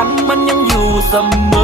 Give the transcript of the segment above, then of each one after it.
ันมันยังอยู่เสม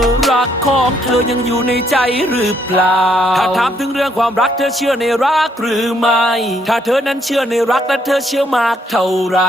อ รักของเธอยังอยู่ในใจหรือเปล่า ถ้าถามถึงเรื่องความรักเธอเชื่อในรักหรือไม่ ถ้าเธอนั้นเชื่อในรักและเธอเชื่อมากเท่าไร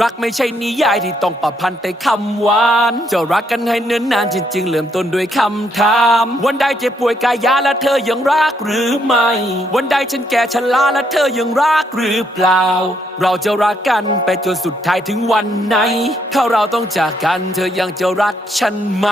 รักไม่ใช่นิยายที่ต้องประพันธ์แต่คำหวาน จะรักกันให้เนิ่นนานจริง ๆ เริ่มต้นด้วยคำถาม วันใดเจ็บป่วยกายยาและเธอยังรักหรือไม่ วันใดฉันแก่ชราและเธอยังรักหรือเปล่า เราจะรักกันไปจนสุดท้ายถึงวันไหน ถ้าเราต้องจากกันเธอยังจะรักฉันไหม